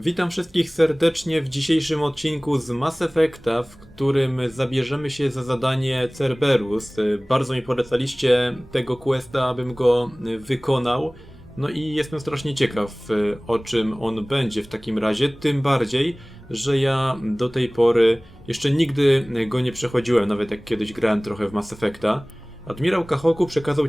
Witam wszystkich serdecznie w dzisiejszym odcinku z Mass Effecta, w którym zabierzemy się za zadanie Cerberus. Bardzo mi polecaliście tego questa, abym go wykonał. No i jestem strasznie ciekaw, o czym on będzie w takim razie. Tym bardziej, że ja do tej pory jeszcze nigdy go nie przechodziłem, nawet jak kiedyś grałem trochę w Mass Effecta. Admirał Kahoku przekazał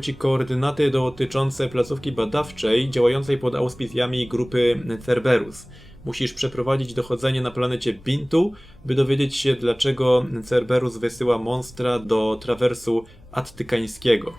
Ci koordynaty dotyczące placówki badawczej działającej pod auspicjami grupy Cerberus. Musisz przeprowadzić dochodzenie na planecie Bintu, by dowiedzieć się, dlaczego Cerberus wysyła monstra do trawersu attykańskiego.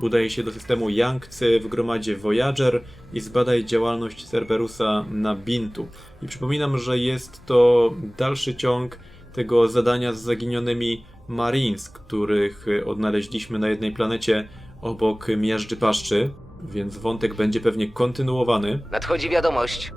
Udaj się do systemu Yangtze w gromadzie Voyager i zbadaj działalność Cerberusa na Bintu. I przypominam, że jest to dalszy ciąg tego zadania z zaginionymi Marines, których odnaleźliśmy na jednej planecie obok Miażdży Paszczy, więc wątek będzie pewnie kontynuowany. Nadchodzi wiadomość.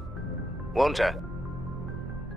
Łączę.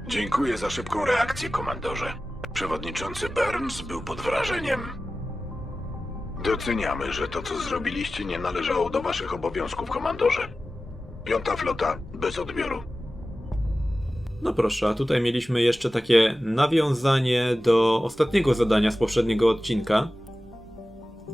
Dziękuję za szybką reakcję, komandorze. Przewodniczący Burns był pod wrażeniem. Doceniamy, że to, co zrobiliście, nie należało do waszych obowiązków, komandorze. Piąta flota bez odbioru. No proszę, a tutaj mieliśmy jeszcze takie nawiązanie do ostatniego zadania z poprzedniego odcinka.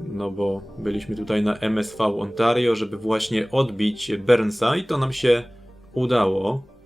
No bo byliśmy tutaj na MSV Ontario, żeby właśnie odbić Burnsa i to nam się udało.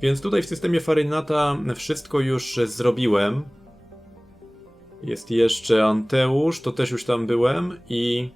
Więc tutaj w systemie Farynata wszystko już zrobiłem. Jest jeszcze Anteusz, to też już tam byłem i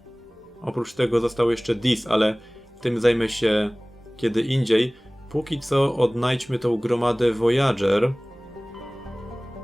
oprócz tego został jeszcze Dis, ale tym zajmę się kiedy indziej. Póki co odnajdźmy tą gromadę Voyager.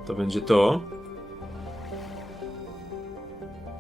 To będzie to.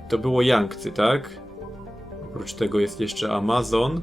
To było Yangtze, tak? Oprócz tego jest jeszcze Amazon.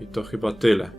I to chyba tyle.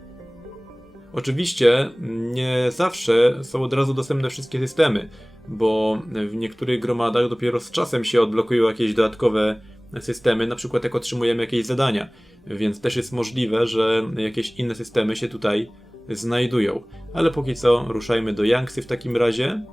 Oczywiście nie zawsze są od razu dostępne wszystkie systemy, bo w niektórych gromadach dopiero z czasem się odblokują jakieś dodatkowe systemy, na przykład jak otrzymujemy jakieś zadania, więc też jest możliwe, że jakieś inne systemy się tutaj znajdują. Ale póki co ruszajmy do Yangtze w takim razie.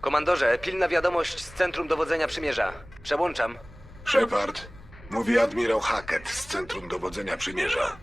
Komandorze, pilna wiadomość z Centrum Dowodzenia Przymierza. Przełączam. Shepard, mówi admirał Hackett z Centrum Dowodzenia Przymierza.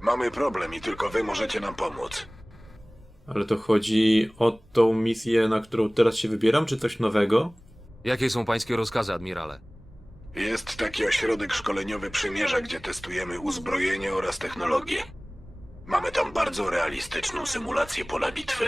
Mamy problem i tylko wy możecie nam pomóc. Ale to chodzi o tą misję, na którą teraz się wybieram, czy coś nowego? Jakie są pańskie rozkazy, admirale? Jest taki ośrodek szkoleniowy Przymierza, gdzie testujemy uzbrojenie oraz technologię. Mamy tam bardzo realistyczną symulację pola bitwy.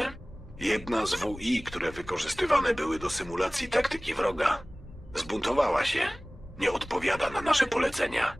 Jedna z WI, które wykorzystywane były do symulacji taktyki wroga, zbuntowała się. Nie odpowiada na nasze polecenia.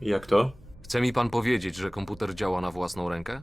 Jak to? Chce mi pan powiedzieć, że komputer działa na własną rękę?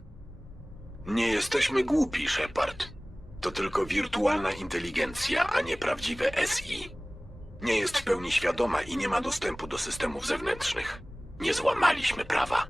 Nie jesteśmy głupi, Shepard. To tylko wirtualna inteligencja, a nie prawdziwe SI. Nie jest w pełni świadoma i nie ma dostępu do systemów zewnętrznych. Nie złamaliśmy prawa.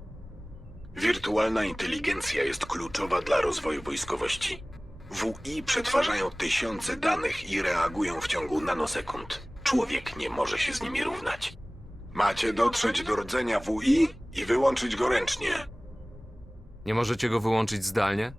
Wirtualna inteligencja jest kluczowa dla rozwoju wojskowości. WI przetwarzają tysiące danych i reagują w ciągu nanosekund. Człowiek nie może się z nimi równać. Macie dotrzeć do rdzenia WI i wyłączyć go ręcznie. Nie możecie go wyłączyć zdalnie?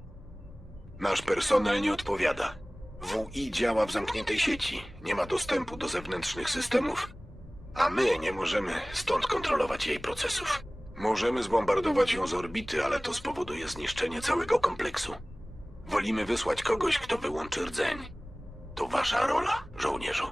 Nasz personel nie odpowiada. WI działa w zamkniętej sieci. Nie ma dostępu do zewnętrznych systemów. A my nie możemy stąd kontrolować jej procesów. Możemy zbombardować ją z orbity, ale to spowoduje zniszczenie całego kompleksu. Wolimy wysłać kogoś, kto wyłączy rdzeń. To wasza rola, żołnierzu.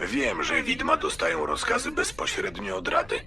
Wiem, że widma dostają rozkazy bezpośrednio od Rady.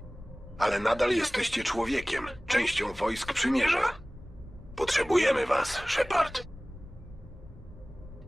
Ale nadal jesteście człowiekiem, częścią wojsk przymierza. Potrzebujemy was, Shepard.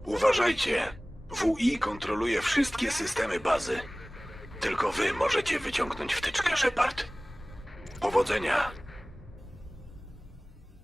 Uważajcie. WI kontroluje wszystkie systemy bazy. Tylko wy możecie wyciągnąć wtyczkę, Shepard. Powodzenia.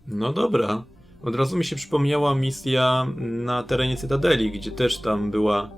No dobra. Od razu mi się przypomniała misja na terenie Cytadeli, gdzie też tam była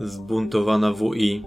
zbuntowana WI.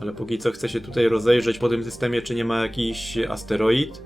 Ale póki co chcę się tutaj rozejrzeć po tym systemie, czy nie ma jakiś asteroid.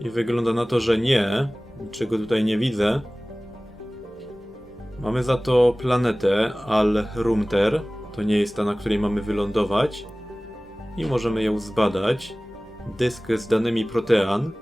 I wygląda na to, że nie. Niczego tutaj nie widzę. Mamy za to planetę Al-Rumter. To nie jest ta, na której mamy wylądować i możemy ją zbadać. Dysk z danymi Protean.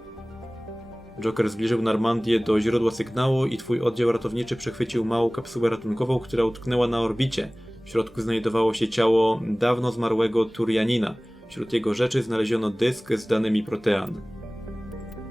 Joker zbliżył Normandię do źródła sygnału i twój oddział ratowniczy przechwycił małą kapsułę ratunkową, która utknęła na orbicie. W środku znajdowało się ciało dawno zmarłego Turianina. Wśród jego rzeczy znaleziono dysk z danymi Protean.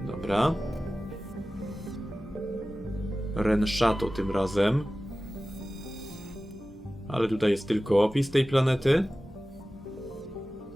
Dobra. Renshato tym razem. Ale tutaj jest tylko opis tej planety.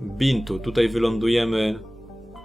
Bintu. Tutaj wylądujemy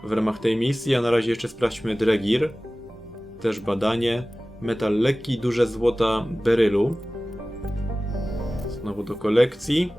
w ramach tej misji, a na razie jeszcze sprawdźmy Dregir. Też badanie. Metal lekki, duże złota berylu. Znowu do kolekcji.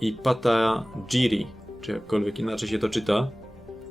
I Pata Giri, czy jakkolwiek inaczej się to czyta.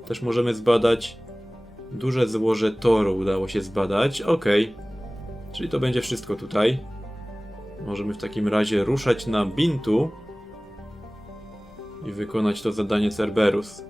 Też możemy zbadać. Duże złoże toru udało się zbadać. Ok. Czyli to będzie wszystko tutaj. Możemy w takim razie ruszać na Bintu i wykonać to zadanie Cerberus.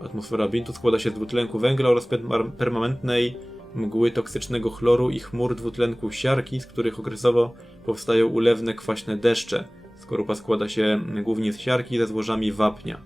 Atmosfera Bintu składa się z dwutlenku węgla oraz per- permanentnej mgły toksycznego chloru i chmur dwutlenku siarki, z których okresowo powstają ulewne kwaśne deszcze. Skorupa składa się głównie z siarki ze złożami wapnia.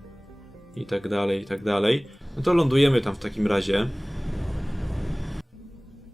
I tak dalej, i tak dalej. No to lądujemy tam w takim razie.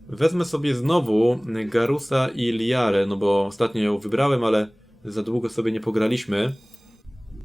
Wezmę sobie znowu Garusa i Liarę, no bo ostatnio ją wybrałem, ale za długo sobie nie pograliśmy.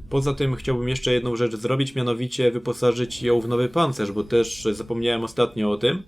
Poza tym chciałbym jeszcze jedną rzecz zrobić, mianowicie wyposażyć ją w nowy pancerz, bo też zapomniałem ostatnio o tym,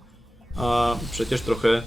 a przecież trochę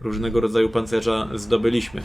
różnego rodzaju pancerza zdobyliśmy.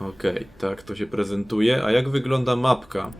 Okej, tak to się prezentuje. A jak wygląda mapka?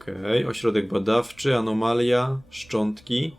Okej, ośrodek badawczy, anomalia, szczątki.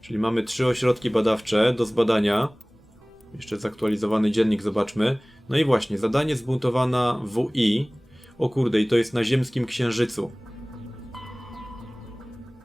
Czyli mamy trzy ośrodki badawcze do zbadania. Jeszcze zaktualizowany dziennik, zobaczmy. No i właśnie, zadanie zbuntowana WI. O kurde, i to jest na ziemskim księżycu.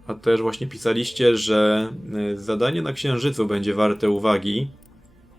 A też właśnie pisaliście, że y, zadanie na księżycu będzie warte uwagi.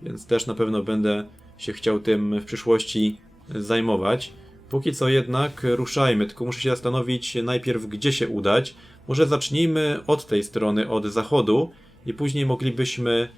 Więc też na pewno będę się chciał tym w przyszłości zajmować. Póki co jednak ruszajmy, tylko muszę się zastanowić najpierw gdzie się udać. Może zacznijmy od tej strony, od zachodu i później moglibyśmy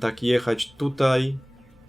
tak jechać tutaj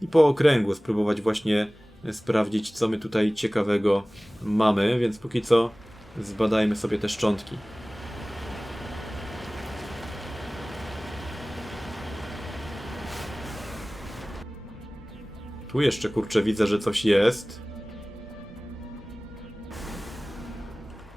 i po okręgu spróbować właśnie sprawdzić co my tutaj ciekawego mamy, więc póki co zbadajmy sobie te szczątki. Tu jeszcze kurczę widzę, że coś jest.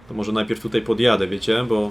To może najpierw tutaj podjadę, wiecie, bo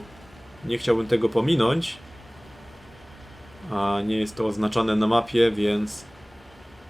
nie chciałbym tego pominąć. A nie jest to oznaczane na mapie, więc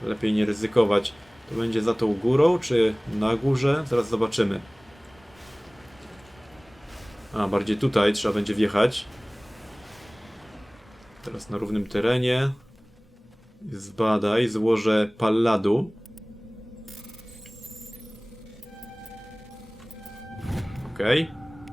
lepiej nie ryzykować. To będzie za tą górą, czy na górze? Zaraz zobaczymy. A, bardziej tutaj trzeba będzie wjechać. Teraz na równym terenie. Zbadaj, złożę palladu. Okej.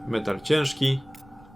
Metal ciężki.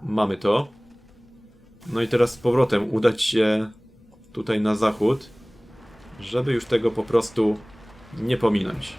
Mamy to. No i teraz z powrotem udać się tutaj na zachód, żeby już tego po prostu nie pominąć.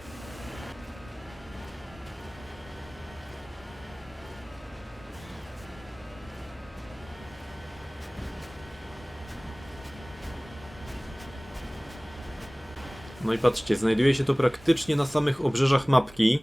No i patrzcie, znajduje się to praktycznie na samych obrzeżach mapki.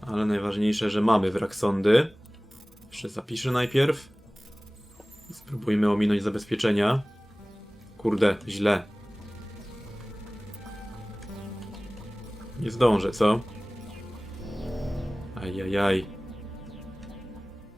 Ale najważniejsze, że mamy wrak sondy. Jeszcze zapiszę najpierw. Spróbujmy ominąć zabezpieczenia. Kurde, źle. Nie zdążę, co? Ajajaj.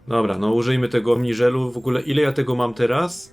Dobra, no użyjmy tego omniżelu. W ogóle ile ja tego mam teraz?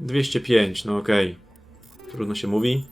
205, no okej. Trudno się mówi.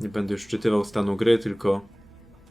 Nie będę już czytywał stanu gry, tylko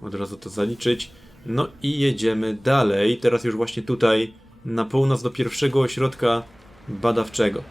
od razu to zaliczyć. No i jedziemy dalej. Teraz już właśnie tutaj na północ do pierwszego ośrodka badawczego.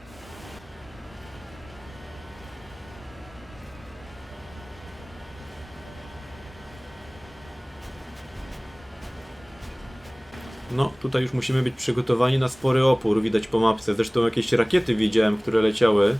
No, tutaj już musimy być przygotowani na spory opór, widać po mapce. Zresztą jakieś rakiety widziałem, które leciały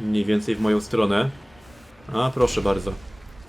mniej więcej w moją stronę. A, proszę bardzo.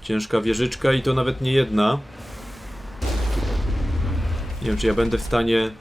Ciężka wieżyczka i to nawet nie jedna. Nie wiem, czy ja będę w stanie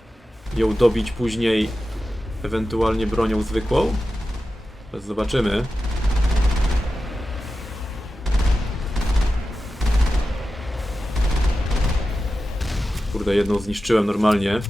ją dobić później, ewentualnie bronią zwykłą. Teraz zobaczymy. Kurde, jedną zniszczyłem normalnie.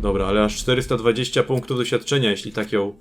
Dobra, ale aż 420 punktów doświadczenia, jeśli tak ją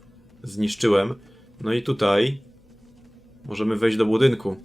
zniszczyłem. No i tutaj możemy wejść do budynku.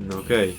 No okej.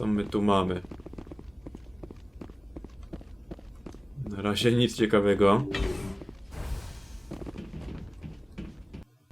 Co my tu mamy? Na razie nic ciekawego.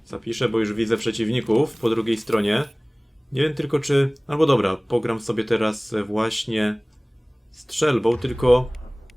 Zapiszę, bo już widzę przeciwników po drugiej stronie. Nie wiem tylko czy... Albo dobra, pogram sobie teraz właśnie strzelbą, tylko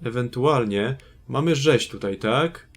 ewentualnie mamy rzeź tutaj, tak?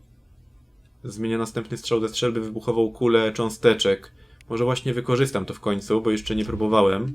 Zmienia następny strzał ze strzelby wybuchową kulę cząsteczek. Może właśnie wykorzystam to w końcu, bo jeszcze nie próbowałem.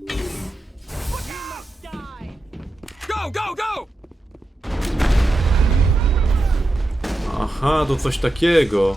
Aha, to coś takiego.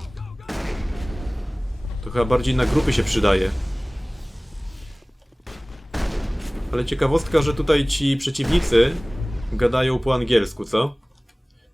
To chyba bardziej na grupy się przydaje. Ale ciekawostka, że tutaj ci przeciwnicy gadają po angielsku, co?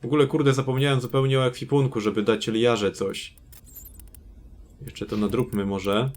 W ogóle, kurde, zapomniałem zupełnie o ekwipunku, żeby dać liarze coś. Jeszcze to nadróbmy może.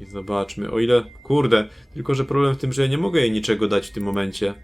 I zobaczmy, o ile... Kurde, tylko że problem w tym, że ja nie mogę jej niczego dać w tym momencie.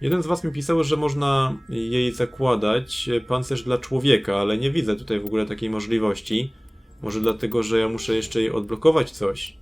Jeden z was mi pisał, że można jej zakładać pancerz dla człowieka, ale nie widzę tutaj w ogóle takiej możliwości. Może dlatego, że ja muszę jeszcze jej odblokować coś.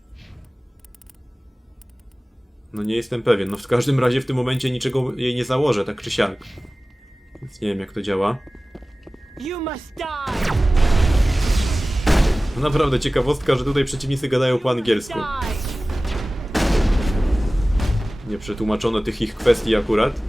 No nie jestem pewien. No w każdym razie w tym momencie niczego jej nie założę, tak czy siak. Więc nie wiem jak to działa. No naprawdę ciekawostka, że tutaj przeciwnicy gadają po angielsku. Nie przetłumaczono tych ich kwestii akurat.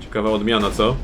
Ciekawa odmiana, co?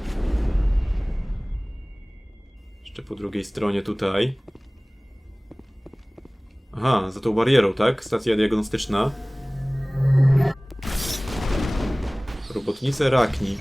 Jeszcze po drugiej stronie tutaj. Aha, za tą barierą, tak? Stacja diagnostyczna. Robotnice Rakni.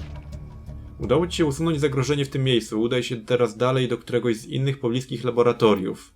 Udało ci się usunąć zagrożenie w tym miejscu. Udaj się teraz dalej do któregoś z innych pobliskich laboratoriów.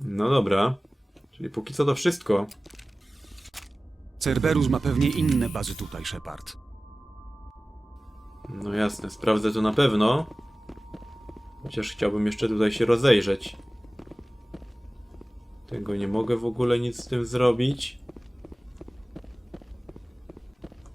No dobra. Czyli póki co to wszystko. Cerberus ma pewnie inne bazy tutaj, Shepard. No jasne, sprawdzę to na pewno. Chociaż chciałbym jeszcze tutaj się rozejrzeć. Tego nie mogę w ogóle nic z tym zrobić.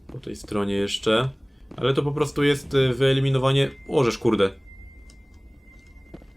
Po tej stronie jeszcze. Ale to po prostu jest y, wyeliminowanie... Ożesz, kurde.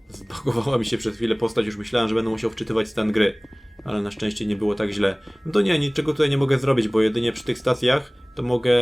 Zbagowała mi się przed chwilę postać, już myślałem, że będę musiał wczytywać stan gry. Ale na szczęście nie było tak źle. No to nie, niczego tutaj nie mogę zrobić, bo jedynie przy tych stacjach to mogę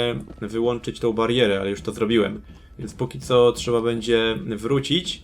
wyłączyć tą barierę, ale już to zrobiłem. Więc póki co trzeba będzie wrócić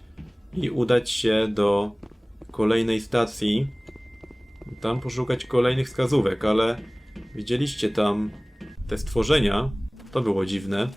i udać się do kolejnej stacji. Tam poszukać kolejnych wskazówek, ale widzieliście tam te stworzenia. To było dziwne.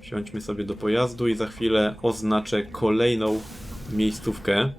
Wsiądźmy sobie do pojazdu i za chwilę oznaczę kolejną miejscówkę.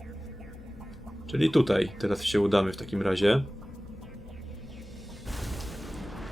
Czyli tutaj. Teraz się udamy w takim razie.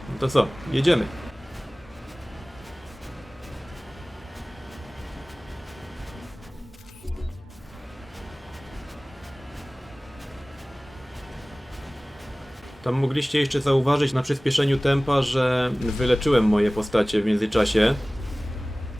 No to co? Jedziemy. Tam mogliście jeszcze zauważyć na przyspieszeniu tempa, że wyleczyłem moje postacie w międzyczasie.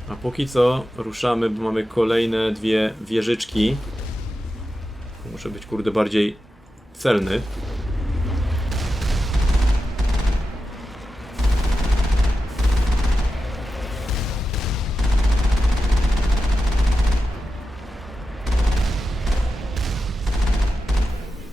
A póki co ruszamy, bo mamy kolejne dwie wieżyczki. Muszę być kurde bardziej celny.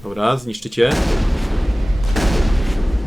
Dobra, zniszczycie.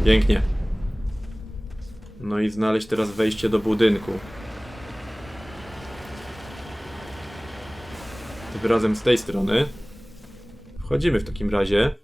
Pięknie. No i znaleźć teraz wejście do budynku. Tym razem z tej strony. Wchodzimy w takim razie.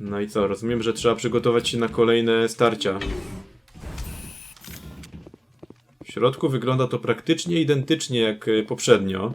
No i co? Rozumiem, że trzeba przygotować się na kolejne starcia. W środku wygląda to praktycznie identycznie jak y, poprzednio.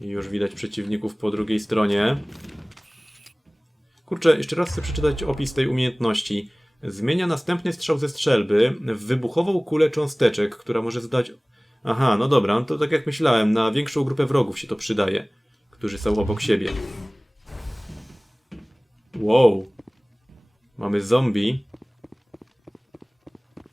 I już widać przeciwników po drugiej stronie. Kurczę, jeszcze raz chcę przeczytać opis tej umiejętności. Zmienia następny strzał ze strzelby w wybuchową kulę cząsteczek, która może zadać... Aha, no dobra, no to tak jak myślałem, na większą grupę wrogów się to przydaje, którzy są obok siebie. Wow. Mamy zombie.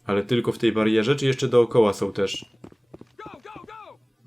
Ale tylko w tej barierze, czy jeszcze dookoła są też?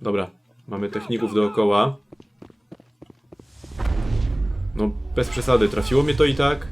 Dobra, mamy techników dookoła. No, bez przesady, trafiło mnie to i tak.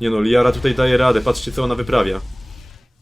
Nie no, Liara tutaj daje radę, patrzcie co ona wyprawia.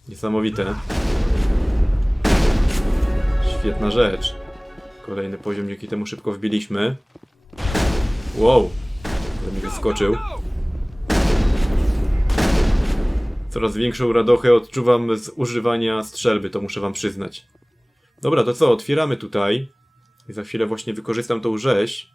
Niesamowite. Świetna rzecz. Kolejny poziom, dzięki temu szybko wbiliśmy. Wow, to mi wyskoczył. Coraz większą radochę odczuwam z używania strzelby, to muszę wam przyznać. Dobra, to co, otwieramy tutaj. I za chwilę właśnie wykorzystam tą rzeź.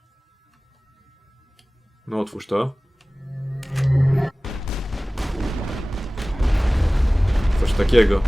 No otwórz to. Coś takiego.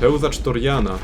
Pełzacz Toriana.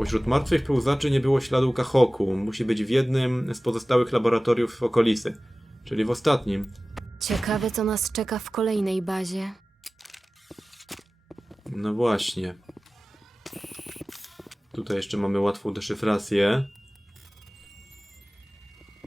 Pośród martwych pełzaczy nie było śladu Kahoku. Musi być w jednym z pozostałych laboratoriów w okolicy. Czyli w ostatnim. Ciekawe, co nas czeka w kolejnej bazie. No właśnie. Tutaj jeszcze mamy łatwą deszyfrację.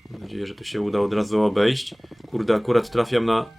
Mam nadzieję, że to się uda od razu obejść. Kurde, akurat trafiam na...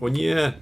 O nie!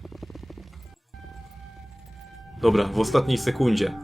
Dobra, w ostatniej sekundzie.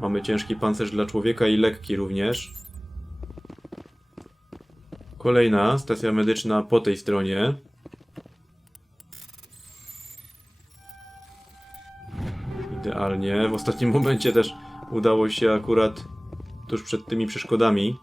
Mamy ciężki pancerz dla człowieka i lekki również. Kolejna stacja medyczna po tej stronie. Idealnie. W ostatnim momencie też udało się akurat tuż przed tymi przeszkodami.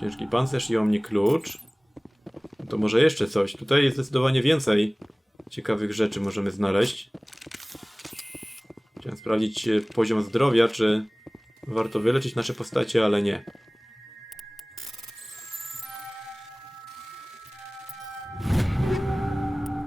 Ciężki pancerz i o mnie klucz. Może jeszcze coś. Tutaj jest zdecydowanie więcej ciekawych rzeczy możemy znaleźć. Chciałem sprawdzić poziom zdrowia, czy warto wyleczyć nasze postacie, ale nie.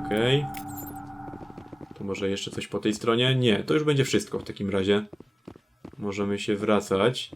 Okej. To może jeszcze coś po tej stronie? Nie, to już będzie wszystko w takim razie. Możemy się wracać.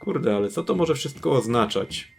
Kurde, ale co to może wszystko oznaczać?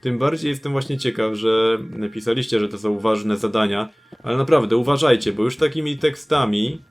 Tym bardziej jestem właśnie ciekaw, że napisaliście, że to są ważne zadania, ale naprawdę uważajcie, bo już takimi tekstami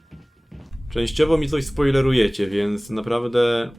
częściowo mi coś spoilerujecie, więc naprawdę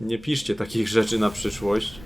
nie piszcie takich rzeczy na przyszłość.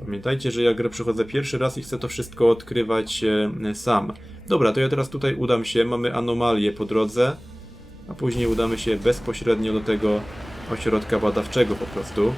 Pamiętajcie, że ja grę przychodzę pierwszy raz i chcę to wszystko odkrywać e, sam. Dobra, to ja teraz tutaj udam się, mamy anomalię po drodze, a później udamy się bezpośrednio do tego ośrodka badawczego po prostu.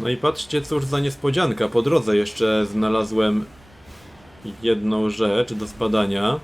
No i patrzcie, cóż za niespodzianka. Po drodze jeszcze znalazłem jedną rzecz do zbadania.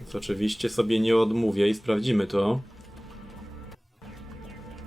Więc oczywiście sobie nie odmówię i sprawdzimy to.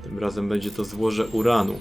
Tym razem będzie to złoże uranu.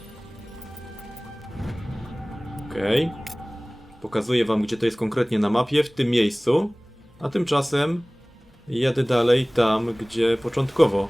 Okej. Pokazuję wam, gdzie to jest konkretnie na mapie, w tym miejscu. A tymczasem jadę dalej tam, gdzie początkowo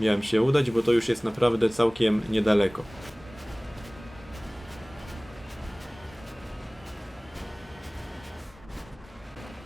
miałem się udać, bo to już jest naprawdę całkiem niedaleko.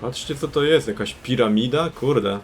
Patrzcie co to jest, jakaś piramida? Kurde.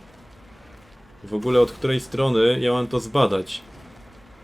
W ogóle od której strony ja mam to zbadać?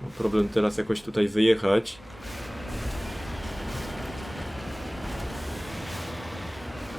Mam problem teraz jakoś tutaj wyjechać.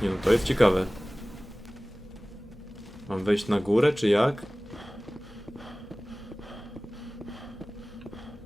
Nie no, to jest ciekawe. Mam wejść na górę, czy jak?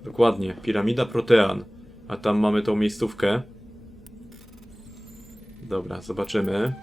Dokładnie, piramida Protean. A tam mamy tą miejscówkę. Dobra, zobaczymy.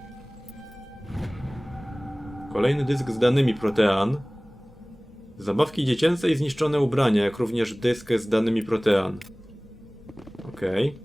Kolejny dysk z danymi Protean. Zabawki dziecięce i zniszczone ubrania, jak również dysk z danymi Protean. Okej.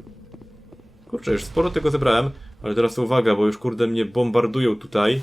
Kurczę, już sporo tego zebrałem, ale teraz uwaga, bo już kurde mnie bombardują tutaj.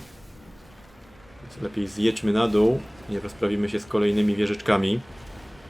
Więc lepiej zjedźmy na dół i rozprawimy się z kolejnymi wieżyczkami.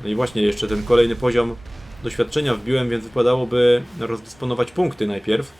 No i właśnie, jeszcze ten kolejny poziom doświadczenia wbiłem, więc wypadałoby rozdysponować punkty najpierw.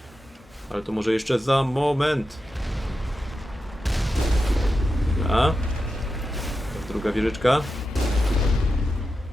Ale to może jeszcze za moment. Dobra. Druga wieżyczka.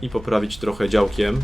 I poprawić trochę działkiem.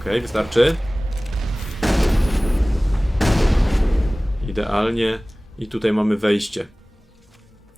Okej, wystarczy. Idealnie. I tutaj mamy wejście.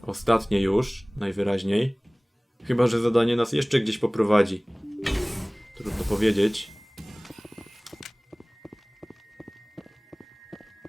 Ostatnie już, najwyraźniej. Chyba, że zadanie nas jeszcze gdzieś poprowadzi. Trudno powiedzieć.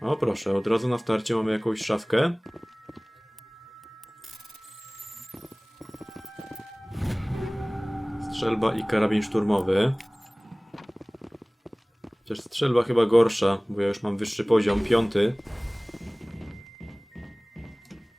O proszę, od razu na starcie mamy jakąś szafkę. Strzelba i karabin szturmowy. Chociaż strzelba chyba gorsza, bo ja już mam wyższy poziom, piąty.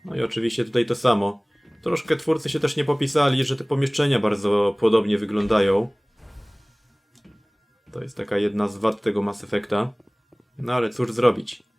No i oczywiście tutaj to samo. Troszkę twórcy się też nie popisali, że te pomieszczenia bardzo podobnie wyglądają. To jest taka jedna z wad tego Mass Effecta. No ale cóż zrobić.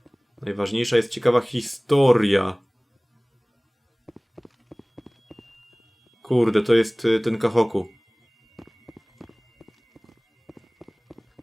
Najważniejsza jest ciekawa historia. Kurde, to jest y, ten Kahoku.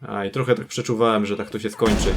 A i trochę tak przeczuwałem, że tak to się skończy.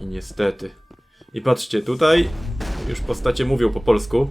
I niestety. I patrzcie, tutaj już postacie mówią po polsku.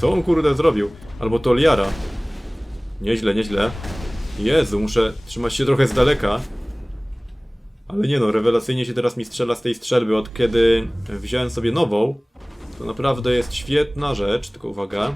Co on kurde zrobił? Albo to Liara. Nieźle, nieźle. Jezu, muszę trzymać się trochę z daleka. Ale nie no, rewelacyjnie się teraz mi strzela z tej strzelby, od kiedy wziąłem sobie nową. To naprawdę jest świetna rzecz, tylko uwaga.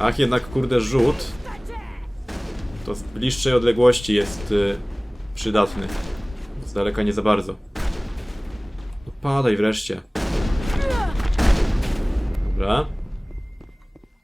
Ach, jednak kurde rzut. To z bliższej odległości jest y, przydatny. Z daleka nie za bardzo. No padaj wreszcie. Dobra.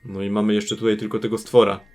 No i mamy jeszcze tutaj tylko tego stwora.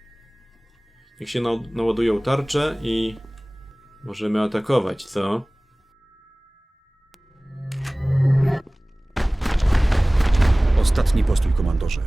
Niech się na naładują tarcze i możemy atakować, co? Ostatni postój, komandorze.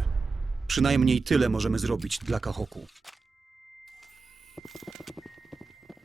Przynajmniej tyle możemy zrobić dla Kahoku.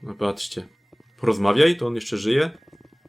No patrzcie. Porozmawiaj, to on jeszcze żyje?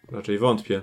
Raczej wątpię.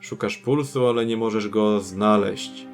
Szukasz pulsu, ale nie możesz go znaleźć.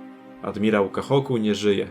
Admirał Kahoku nie żyje.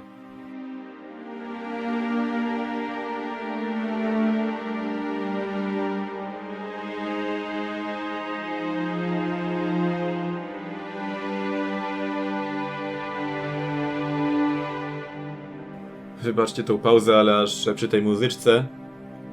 Wybaczcie tą pauzę, ale aż przy tej muzyczce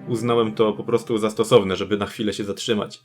uznałem to po prostu za stosowne, żeby na chwilę się zatrzymać.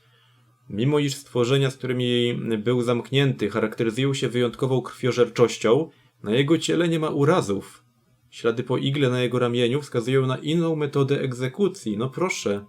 Mimo iż stworzenia, z którymi był zamknięty, charakteryzują się wyjątkową krwiożerczością, na jego ciele nie ma urazów. Ślady po igle na jego ramieniu wskazują na inną metodę egzekucji. No proszę.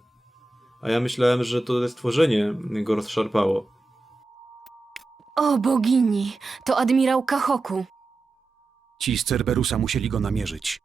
A ja myślałem, że to stworzenie go rozszarpało. O bogini, to admirał Kahoku. Ci z Cerberusa musieli go namierzyć.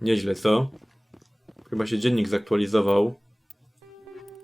Nieźle, co? Chyba się dziennik zaktualizował.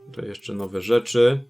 Tutaj jeszcze nowe rzeczy.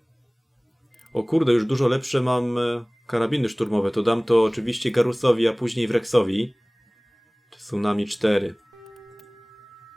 O kurde, już dużo lepsze mam e, karabiny szturmowe. To dam to oczywiście Garusowi, a później Wrexowi. Tsunami 4.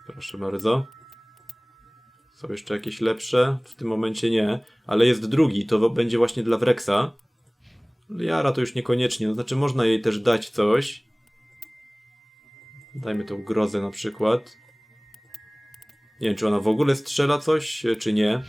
Proszę bardzo. Są jeszcze jakieś lepsze? W tym momencie nie. Ale jest drugi, to będzie właśnie dla Wrexa. Liara to już niekoniecznie, no znaczy można jej też dać coś. Dajmy tą grozę na przykład. Nie wiem, czy ona w ogóle strzela coś, czy nie.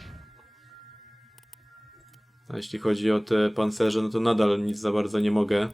A jeśli chodzi o te pancerze, no to nadal nic za bardzo nie mogę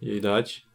jej dać.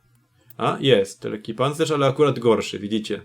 A, jest, lekki pancerz, ale akurat gorszy, widzicie.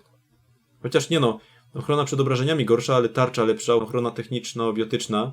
Chociaż nie no, ochrona przed obrażeniami gorsza, ale tarcza lepsza, ochrona techniczno-biotyczna.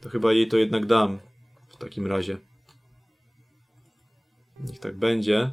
To chyba jej to jednak dam w takim razie. Niech tak będzie.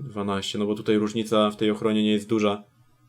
12, no bo tutaj różnica w tej ochronie nie jest duża,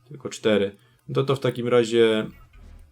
tylko 4. No to w takim razie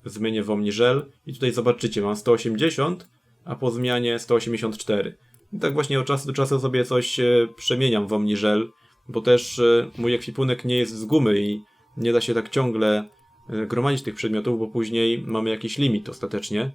zmienię w Omniżel i tutaj zobaczycie, mam 180, a po zmianie 184. I tak właśnie od czasu do czasu sobie coś e, przemieniam w Omniżel, bo też e, mój ekwipunek nie jest z gumy i nie da się tak ciągle e, gromadzić tych przedmiotów, bo później mamy jakiś limit ostatecznie.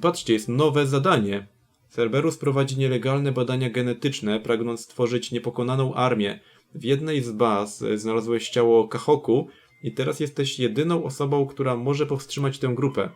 Patrzcie, jest nowe zadanie. Cerberus prowadzi nielegalne badania genetyczne, pragnąc stworzyć niepokonaną armię. W jednej z baz e, znalazłeś ciało Kahoku i teraz jesteś jedyną osobą, która może powstrzymać tę grupę.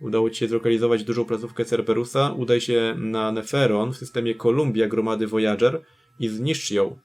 Udało ci się zlokalizować dużą placówkę Cerberusa, udaj się na Neferon w systemie Columbia gromady Voyager i zniszcz ją.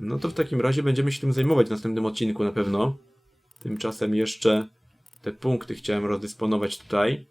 No to w takim razie będziemy się tym zajmować w następnym odcinku na pewno. Tymczasem jeszcze te punkty chciałem rozdysponować tutaj.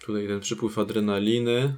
Tutaj ten przypływ adrenaliny.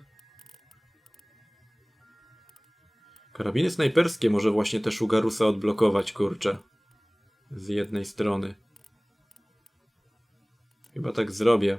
Karabiny snajperskie może właśnie też u Garusa odblokować, kurczę. Z jednej strony. Chyba tak zrobię.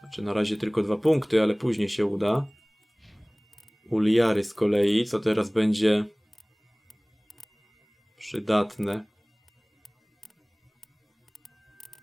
Znaczy na razie tylko dwa punkty, ale później się uda. Uliary z kolei, co teraz będzie przydatne.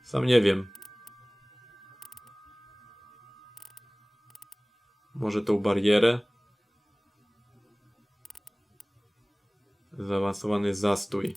Sam nie wiem. Może tą barierę? Zaawansowany zastój.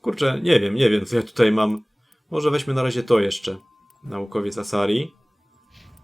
Kurczę, nie wiem, nie wiem, co ja tutaj mam. Może weźmy na razie to jeszcze. Naukowiec Asari.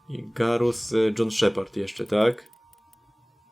I Garus y, John Shepard jeszcze, tak?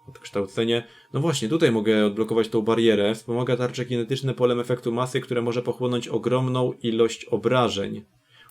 Odkształcenie. No właśnie, tutaj mogę odblokować tą barierę. Wspomaga tarcze kinetyczne polem efektu masy, które może pochłonąć ogromną ilość obrażeń.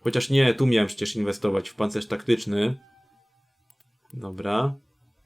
Chociaż nie, tu miałem przecież inwestować w pancerz taktyczny. Dobra.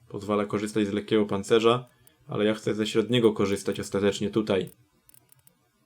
Pozwala korzystać z lekkiego pancerza, ale ja chcę ze średniego korzystać ostatecznie tutaj.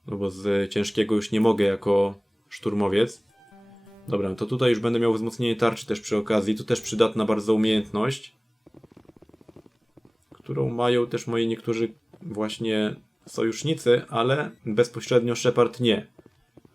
No bo z ciężkiego już nie mogę jako szturmowiec. Dobra, to tutaj już będę miał wzmocnienie tarczy też przy okazji. To też przydatna bardzo umiejętność, którą mają też moi niektórzy właśnie sojusznicy, ale bezpośrednio Shepard nie.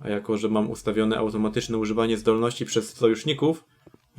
A jako, że mam ustawione automatyczne używanie zdolności przez sojuszników,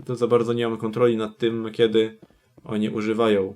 to za bardzo nie mam kontroli nad tym, kiedy oni używają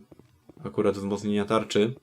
akurat wzmocnienia tarczy.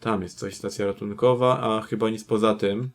Tam jest coś, stacja ratunkowa, a chyba nic poza tym.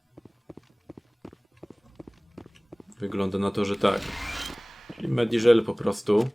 Wygląda na to, że tak. Czyli Mediżel po prostu.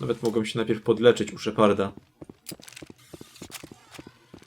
Nawet mogłem się najpierw podleczyć u Sheparda.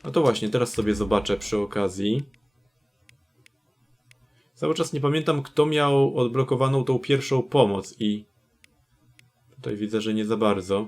No to właśnie, teraz sobie zobaczę przy okazji. Cały czas nie pamiętam, kto miał odblokowaną tą pierwszą pomoc i... Tutaj widzę, że nie za bardzo.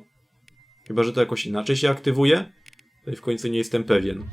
Chyba, że to jakoś inaczej się aktywuje? Tutaj w końcu nie jestem pewien.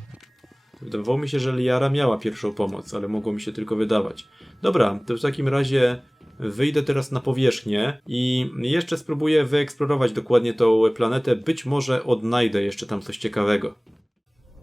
Wydawało mi się, że Liara miała pierwszą pomoc, ale mogło mi się tylko wydawać. Dobra, to w takim razie wyjdę teraz na powierzchnię i jeszcze spróbuję wyeksplorować dokładnie tą planetę. Być może odnajdę jeszcze tam coś ciekawego.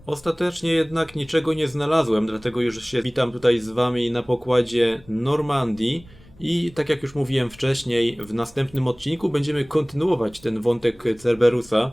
Ostatecznie jednak niczego nie znalazłem, dlatego już się witam tutaj z wami na pokładzie Normandii. I tak jak już mówiłem wcześniej, w następnym odcinku będziemy kontynuować ten wątek Cerberusa,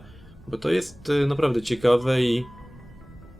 bo to jest e, naprawdę ciekawe i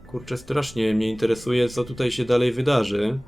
kurczę, strasznie mnie interesuje, co tutaj się dalej wydarzy.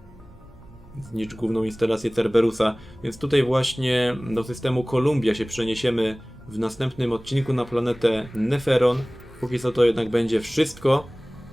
Znicz główną instalację Cerberusa, więc tutaj właśnie do systemu Columbia się przeniesiemy w następnym odcinku na planetę Neferon. Póki co to jednak będzie wszystko.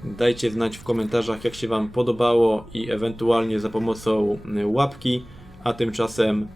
Dajcie znać w komentarzach, jak się Wam podobało i ewentualnie za pomocą y, łapki. A tymczasem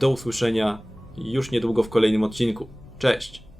do usłyszenia już niedługo w kolejnym odcinku. Cześć!